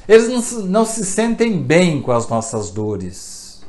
Eles não se, sentem bem com as nossas dores.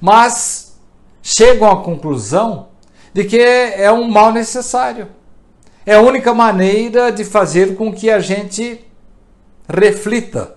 Mas chegam à conclusão de que é um mal necessário. É a única maneira de fazer com que a gente reflita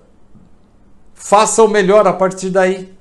Faça o melhor a partir daí.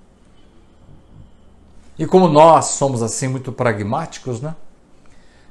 E como nós somos assim muito pragmáticos, né?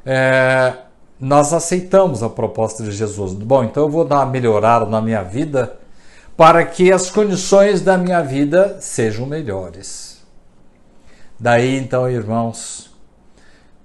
É, nós aceitamos a proposta de Jesus. Bom, então eu vou dar uma melhorada na minha vida para que as condições da minha vida sejam melhores. Daí então, irmãos,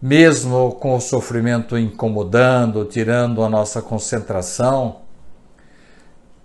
mesmo com o sofrimento incomodando, tirando a nossa concentração,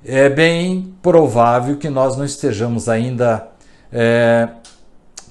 é bem provável que nós não estejamos ainda é,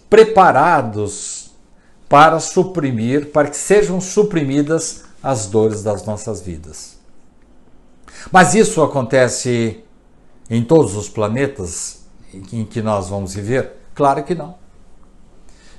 preparados para suprimir, para que sejam suprimidas as dores das nossas vidas. Mas isso acontece em todos os planetas em que nós vamos viver? Claro que não.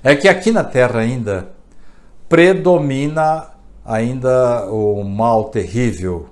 É que aqui na Terra ainda predomina ainda o mal terrível,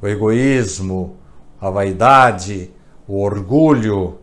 o egoísmo, a vaidade, o orgulho.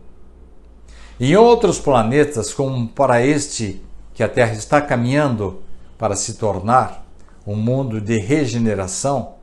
Em outros planetas, como para este que a Terra está caminhando para se tornar um mundo de regeneração,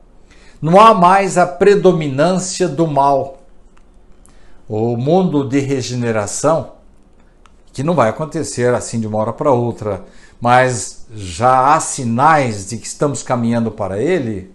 não há mais a predominância do mal o mundo de regeneração, que não vai acontecer assim de uma hora para outra, mas já há sinais de que estamos caminhando para ele.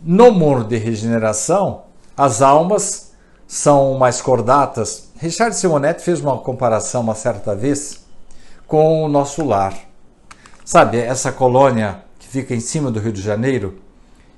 No mundo de regeneração, as almas são mais cordatas. Richard Simonetti fez uma comparação uma certa vez com o nosso lar. Sabe, essa colônia que fica em cima do Rio de Janeiro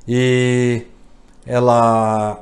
e ela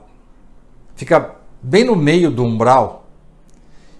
fica bem no meio do umbral.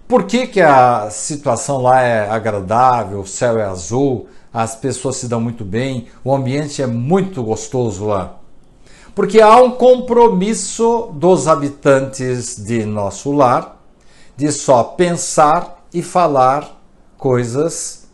Por que, que a situação lá é agradável, o céu é azul, as pessoas se dão muito bem, o ambiente é muito gostoso lá? Porque há um compromisso dos habitantes de nosso lar de só pensar e falar coisas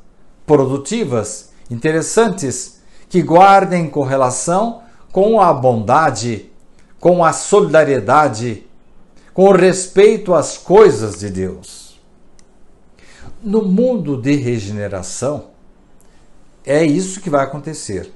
produtivas, interessantes, que guardem correlação com a bondade, com a solidariedade com respeito às coisas de Deus. No mundo de regeneração, é isso que vai acontecer.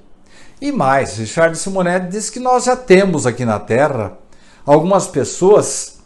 E mais, Richard Simonetti diz que nós já temos aqui na Terra algumas pessoas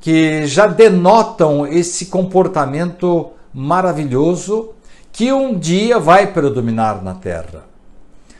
que já denotam esse comportamento maravilhoso que um dia vai predominar na Terra.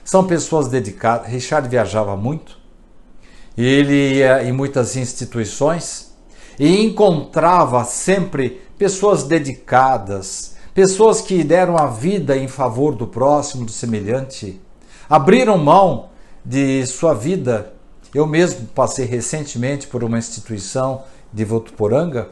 São pessoas dedicadas. Richard viajava muito, ele ia em muitas instituições e encontrava sempre pessoas dedicadas, pessoas que deram a vida em favor do próximo, do semelhante, abriram mão de sua vida. Eu mesmo passei recentemente por uma instituição de Votuporanga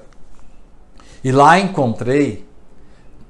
e lá encontrei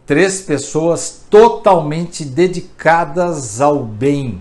três pessoas totalmente dedicadas ao bem.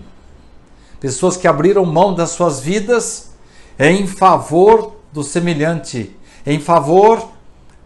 Pessoas que abriram mão das suas vidas em favor do semelhante, em favor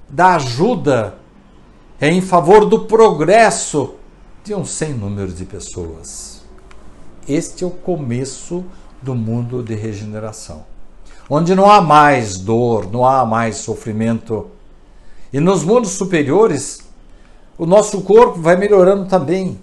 da ajuda, em favor do progresso de um sem número de pessoas. Este é o começo do mundo de regeneração, onde não há mais dor, não há mais sofrimento. E nos mundos superiores, o nosso corpo vai melhorando também,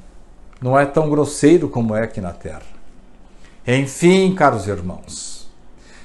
não é tão grosseiro como é aqui na Terra. Enfim, caros irmãos,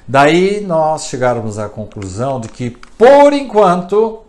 Daí nós chegarmos à conclusão de que, por enquanto,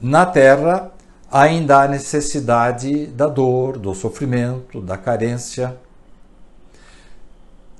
na Terra ainda há necessidade da dor, do sofrimento, da carência,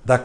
da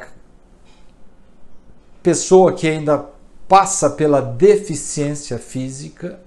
pessoa que ainda passa pela deficiência física,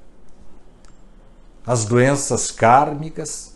as doenças kármicas,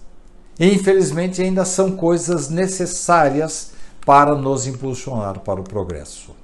e infelizmente ainda são coisas necessárias para nos impulsionar para o progresso.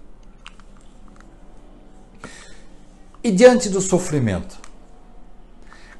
E diante do sofrimento,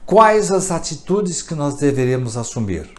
quais as atitudes que nós deveremos assumir?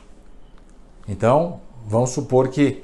Então, vamos supor que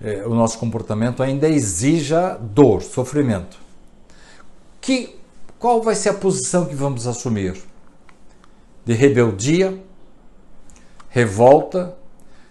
eh, o nosso comportamento ainda exija dor, sofrimento. Que, qual vai ser a posição que vamos assumir? De rebeldia, revolta,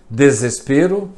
desespero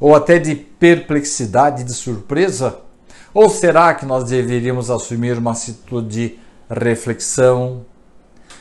ou até de perplexidade, de surpresa? Ou será que nós deveríamos assumir uma atitude de reflexão,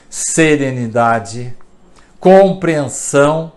serenidade, compreensão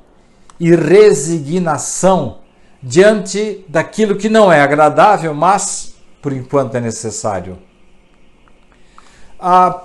e resignação diante daquilo que não é agradável, mas por enquanto é necessário? A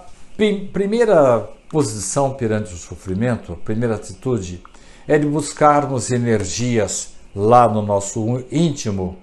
primeira posição perante o sofrimento, a primeira atitude, é de buscarmos energias lá no nosso íntimo,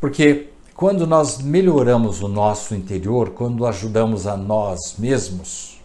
porque quando nós melhoramos o nosso interior, quando ajudamos a nós mesmos,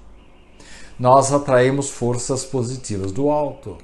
nós atraímos forças positivas do alto.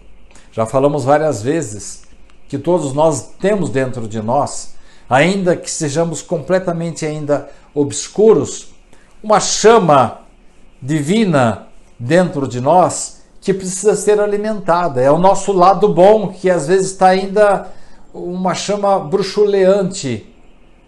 Já falamos várias vezes que todos nós temos dentro de nós, ainda que sejamos completamente ainda obscuros, uma chama divina dentro de nós que precisa ser alimentada. É o nosso lado bom que às vezes está ainda uma chama bruxuleante,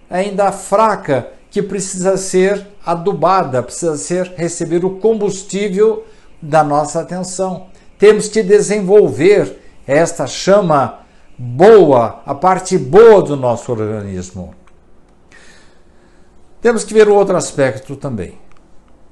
ainda fraca, que precisa ser adubada, precisa ser receber o combustível da nossa atenção. Temos que desenvolver esta chama boa, a parte boa do nosso organismo. Temos que ver o outro aspecto também.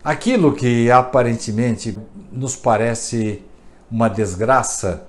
Aquilo que aparentemente nos parece uma desgraça,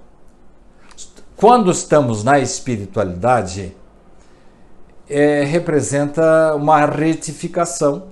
quando estamos na espiritualidade, é, representa uma retificação.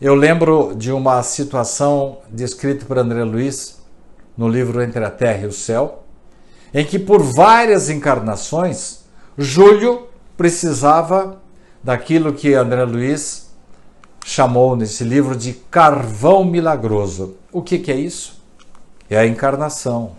Eu lembro de uma situação descrita por André Luiz no livro Entre a Terra e o Céu, em que por várias encarnações, Júlio precisava daquilo que André Luiz chamou nesse livro de carvão milagroso. O que, que é isso? É a encarnação,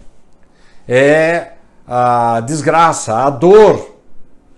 é a desgraça, a dor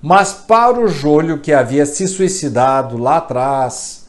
mas para o Júlio, que havia se suicidado lá atrás,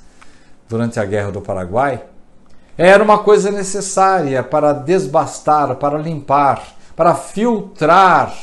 durante a Guerra do Paraguai, era uma coisa necessária para desbastar, para limpar, para filtrar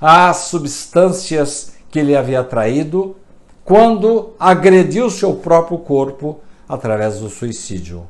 as substâncias que ele havia traído quando agrediu seu próprio corpo através do suicídio.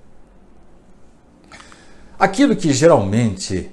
Aquilo que geralmente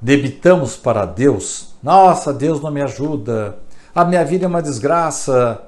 debitamos para Deus, nossa, Deus não me ajuda, a minha vida é uma desgraça.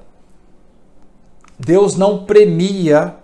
Deus não premia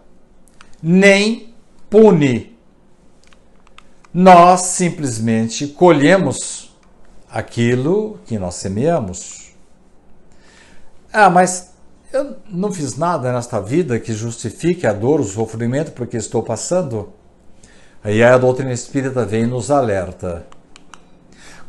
nem pune. Nós simplesmente colhemos aquilo que nós semeamos. Ah, mas eu não fiz nada nesta vida que justifique a dor, o sofrimento porque estou passando. Aí a doutrina espírita vem e nos alerta.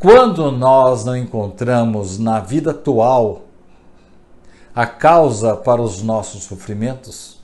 Quando nós não encontramos na vida atual a causa para os nossos sofrimentos,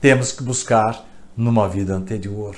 temos que buscar numa vida anterior.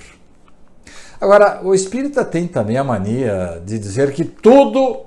Agora, o espírita tem também a mania de dizer que tudo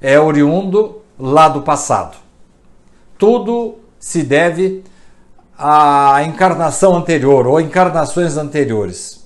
é oriundo lá do passado. Tudo se deve à encarnação anterior ou encarnações anteriores.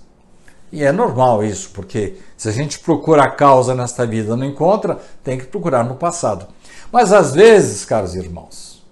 E é normal isso, porque se a gente procura a causa nesta vida não encontra, tem que procurar no passado. Mas às vezes, caros irmãos,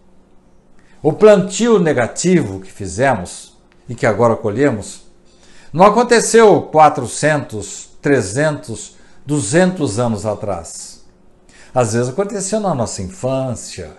o plantio negativo que fizemos e que agora colhemos, não aconteceu 400, 300, 200 anos atrás. Às vezes aconteceu na nossa infância,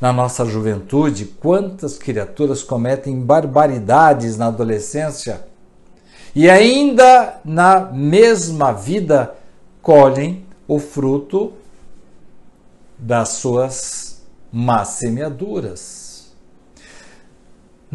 na nossa juventude. Quantas criaturas cometem barbaridades na adolescência? e ainda na mesma vida colhem o fruto das suas más semeaduras.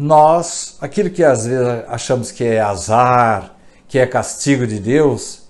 Nós, aquilo que às vezes achamos que é azar, que é castigo de Deus,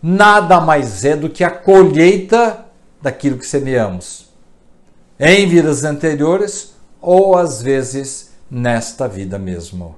nada mais é do que a colheita daquilo que semeamos, em vidas anteriores ou às vezes nesta vida mesmo.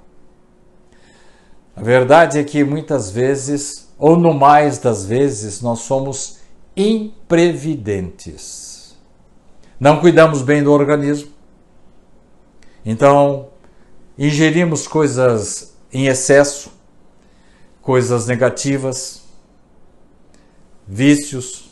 A verdade é que muitas vezes, ou no mais das vezes, nós somos imprevidentes. Não cuidamos bem do organismo. Então, ingerimos coisas em excesso, coisas negativas, vícios,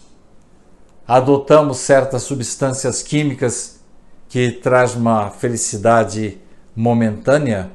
adotamos certas substâncias químicas que traz uma felicidade momentânea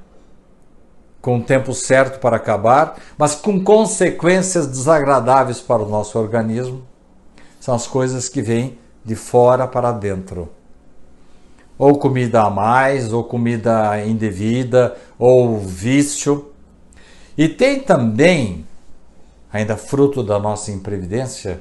com o tempo certo para acabar, mas com consequências desagradáveis para o nosso organismo. São as coisas que vêm de fora para dentro. Ou comida a mais, ou comida indevida, ou vício. E tem também, ainda fruto da nossa imprevidência,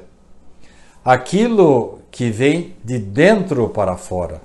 aquilo que vem de dentro para fora.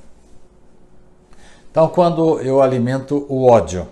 Então, quando eu alimento o ódio,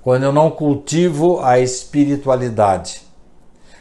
quando eu não cultivo a espiritualidade,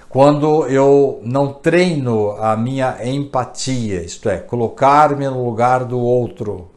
quando eu não treino a minha empatia, isto é, colocar-me no lugar do outro,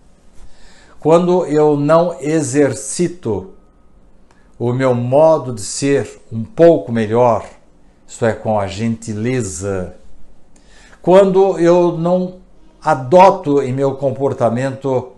quando eu não exercito o meu modo de ser um pouco melhor, isto é, com a gentileza, quando eu não adoto em meu comportamento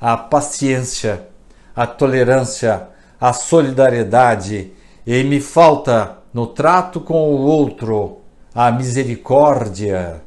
a paciência, a tolerância, a solidariedade e me falta no trato com o outro a misericórdia,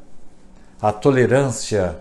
a tolerância,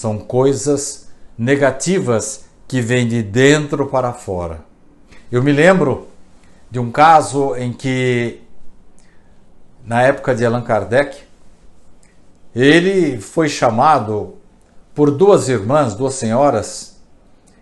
são coisas negativas que vêm de dentro para fora. Eu me lembro de um caso em que, na época de Allan Kardec, ele foi chamado por duas irmãs, duas senhoras,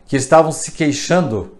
que estavam se queixando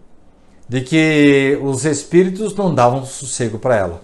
de que os espíritos não davam sossego para ela,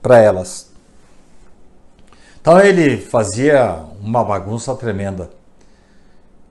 para elas. Então ele fazia uma bagunça tremenda.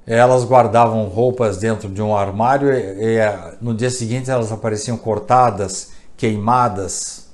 Elas guardavam roupas dentro de um armário e, e no dia seguinte elas apareciam cortadas, queimadas.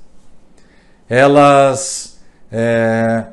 Elas é,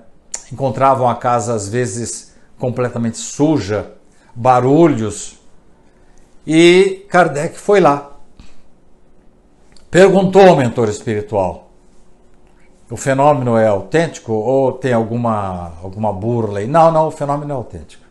encontravam a casa às vezes completamente suja, barulhos. E Kardec foi lá. Perguntou ao mentor espiritual: o fenômeno é autêntico ou tem alguma, alguma burla? Não, não, o fenômeno é autêntico.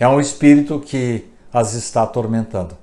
É um espírito que as está atormentando.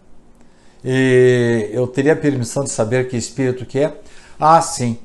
E eu teria permissão de saber que espírito que é? Ah, sim.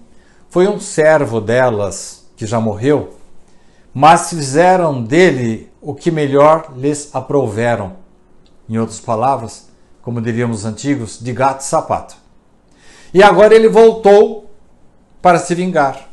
Foi um servo delas que já morreu, mas fizeram dele o que melhor lhes aprouveram. Em outras palavras, como diríamos os antigos, de gato e sapato. E agora ele voltou para se vingar,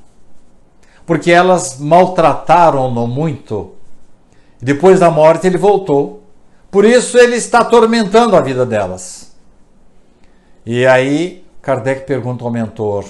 porque elas maltrataram-no muito. Depois da morte ele voltou, por isso ele está atormentando a vida delas. E aí Kardec pergunta ao mentor: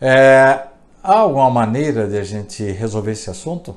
é, há alguma maneira de a gente resolver esse assunto?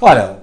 Olha,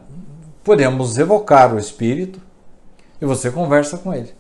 podemos evocar o espírito e você conversa com ele.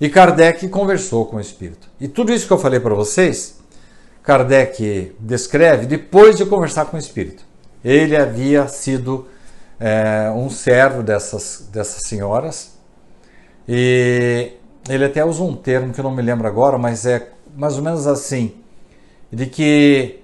E Kardec conversou com o espírito. E tudo isso que eu falei para vocês, Kardec descreve depois de conversar com o espírito. Ele havia sido é, um servo dessas, dessas senhoras e ele até usa um termo que eu não me lembro agora, mas é mais ou menos assim, de que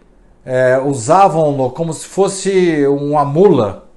é, usavam-no como se fosse uma mula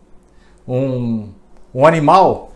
um, um animal.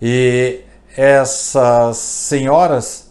E essas senhoras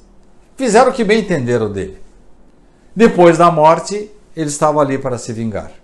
fizeram o que bem entenderam dele. Depois da morte, ele estava ali para se vingar.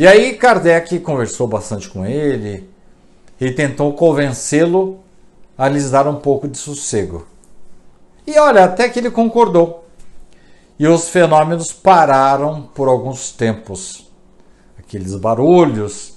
E aí Kardec conversou bastante com ele e tentou convencê-lo a lhes dar um pouco de sossego. E olha, até que ele concordou. E os fenômenos pararam por alguns tempos. Aqueles barulhos,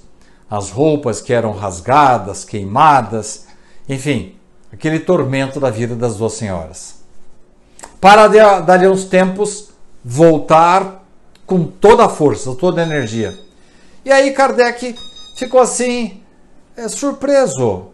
as roupas que eram rasgadas, queimadas, enfim, aquele tormento da vida das duas senhoras. Para dali uns tempos voltar com toda a força, toda a energia. E aí Kardec ficou assim, é, surpreso.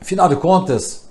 Afinal de contas,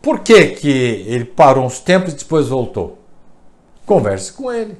por que, que ele parou uns tempos e depois voltou? Converse com ele.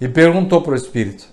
E perguntou para o espírito: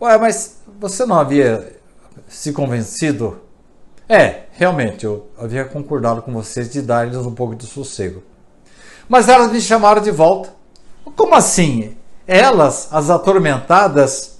Ué, mas você não havia se convencido? É, realmente, eu havia concordado com vocês de dar-lhes um pouco de sossego. Mas elas me chamaram de volta. Como assim? Elas, as atormentadas,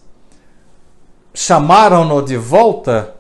chamaram-no de volta?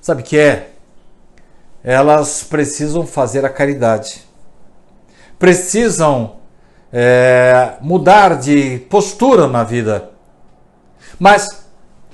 Sabe o que é? Elas precisam fazer a caridade. Precisam é, mudar de postura na vida. Mas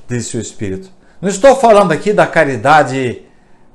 disse o Espírito. Não estou falando aqui da caridade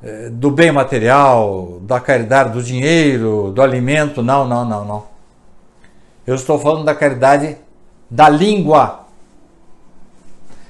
eh, do bem material, da caridade do dinheiro, do alimento, não, não, não, não. Eu estou falando da caridade da língua.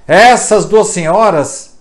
Essas duas senhoras,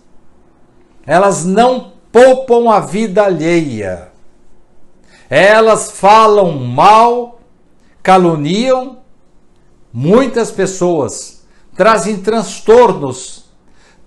elas não poupam a vida alheia. Elas falam mal, caluniam muitas pessoas, trazem transtornos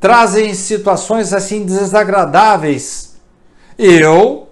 trazem situações assim desagradáveis. Eu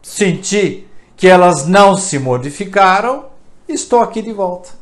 senti que elas não se modificaram, estou aqui de volta.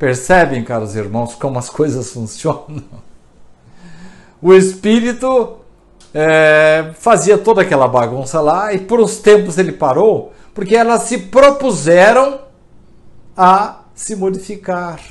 Percebem, caros irmãos, como as coisas funcionam? O espírito é, fazia toda aquela bagunça lá e por uns tempos ele parou, porque elas se propuseram a se modificar,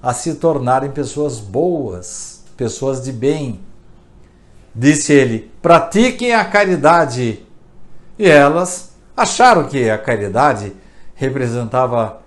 a se tornarem pessoas boas, pessoas de bem. Disse ele: pratiquem a caridade. E elas acharam que a caridade representava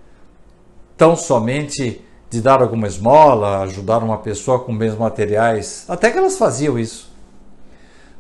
tão somente de dar alguma esmola, ajudar uma pessoa com bens materiais. Até que elas faziam isso.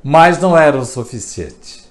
Mas não era o suficiente.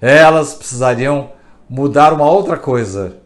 Elas precisariam mudar uma outra coisa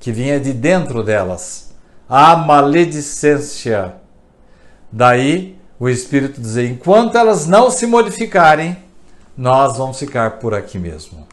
que vinha de dentro delas a maledicência. Daí o Espírito dizer: enquanto elas não se modificarem, nós vamos ficar por aqui mesmo.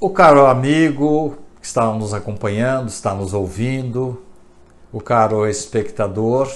O caro amigo que está nos acompanhando, está nos ouvindo, o caro espectador,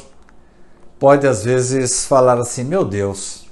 pode às vezes falar assim: meu Deus,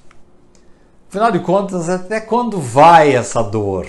afinal de contas, até quando vai essa dor?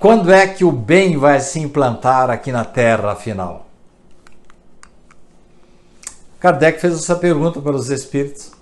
Quando é que o bem vai se implantar aqui na Terra, afinal? Kardec fez essa pergunta para os espíritos.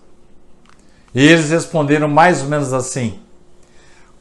E eles responderam mais ou menos assim: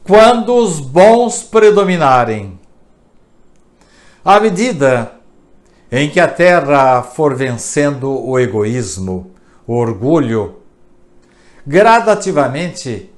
quando os bons predominarem. À medida em que a terra for vencendo o egoísmo, o orgulho, gradativamente,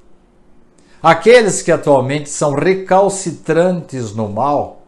aqueles que atualmente são recalcitrantes no mal,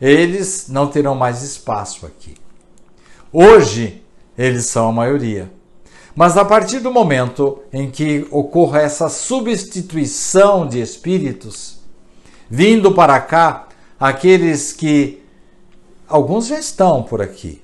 eles não terão mais espaço aqui. Hoje, eles são a maioria. Mas a partir do momento em que ocorra essa substituição de espíritos, vindo para cá aqueles que alguns já estão por aqui.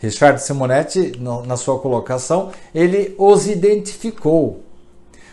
Richard Simonetti, na sua colocação, ele os identificou.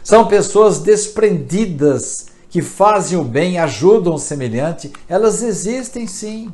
São pessoas desprendidas que fazem o bem, ajudam o semelhante. Elas existem sim.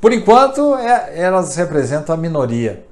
Por enquanto, é, elas representam a minoria.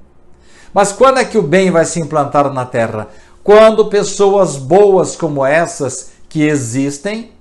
Mas quando é que o bem vai se implantar na terra? Quando pessoas boas como essas que existem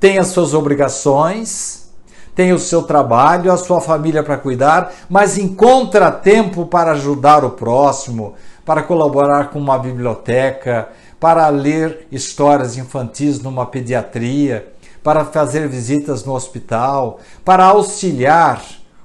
têm as suas obrigações, têm o seu trabalho, a sua família para cuidar, mas encontra tempo para ajudar o próximo, para colaborar com uma biblioteca, para ler histórias infantis numa pediatria, para fazer visitas no hospital, para auxiliar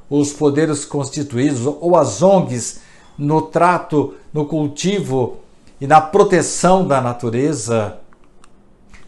os poderes constituídos ou as ONGs no trato, no cultivo e na proteção da natureza.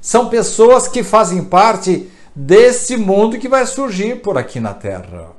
São pessoas que fazem parte desse mundo que vai surgir por aqui na Terra.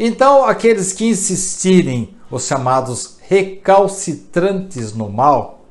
Então, aqueles que insistirem, os chamados recalcitrantes no mal,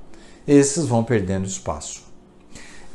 esses vão perdendo espaço.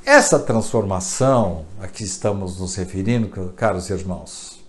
Essa transformação a que estamos nos referindo, caros irmãos,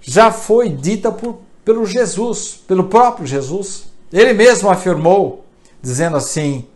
já foi dita por pelo Jesus, pelo próprio Jesus. Ele mesmo afirmou, dizendo assim: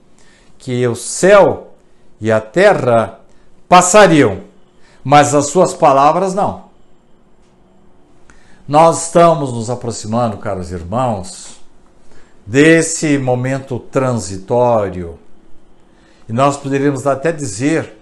que o céu e a terra passariam, mas as suas palavras não. Nós estamos nos aproximando, caros irmãos, desse momento transitório. E nós poderíamos até dizer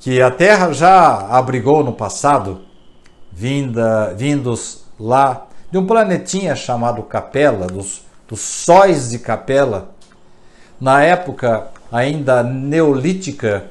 que a Terra já abrigou no passado vinda, vindos lá de um planetinha chamado Capela, dos, dos sóis de Capela, na época ainda neolítica,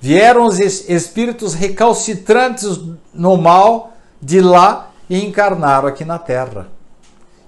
vieram os espíritos recalcitrantes no mal de lá e encarnaram aqui na Terra.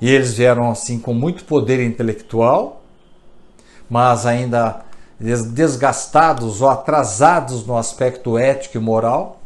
E eles vieram assim com muito poder intelectual, mas ainda desgastados ou atrasados no aspecto ético e moral.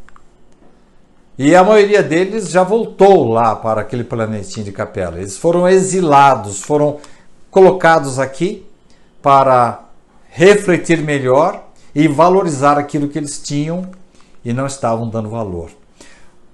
E a maioria deles já voltou lá para aquele planetinho de Capela. Eles foram exilados, foram colocados aqui para refletir melhor e valorizar aquilo que eles tinham e não estavam dando valor.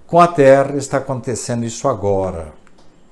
Com a Terra está acontecendo isso agora.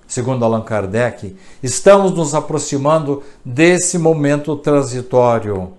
Segundo Allan Kardec, estamos nos aproximando desse momento transitório.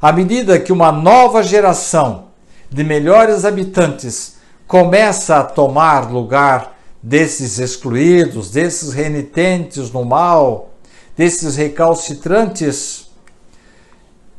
À medida que uma nova geração de melhores habitantes começa a tomar lugar desses excluídos, desses renitentes no mal, desses recalcitrantes,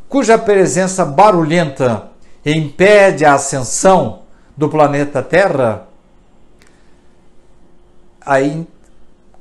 cuja presença barulhenta impede a ascensão do planeta Terra, aí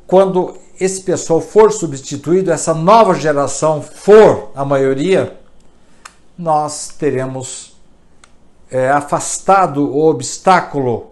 quando esse pessoal for substituído, essa nova geração for a maioria, nós teremos é, afastado o obstáculo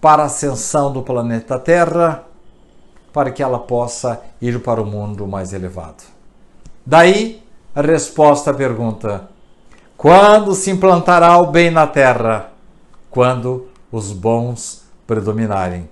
para a ascensão do planeta Terra, para que ela possa ir para o mundo mais elevado. Daí resposta à pergunta: quando se implantará o bem na Terra? Quando os bons predominarem.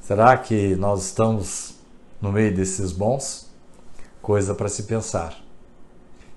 Será que nós estamos no meio desses bons? Coisa para se pensar.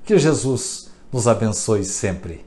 Que Jesus nos abençoe sempre.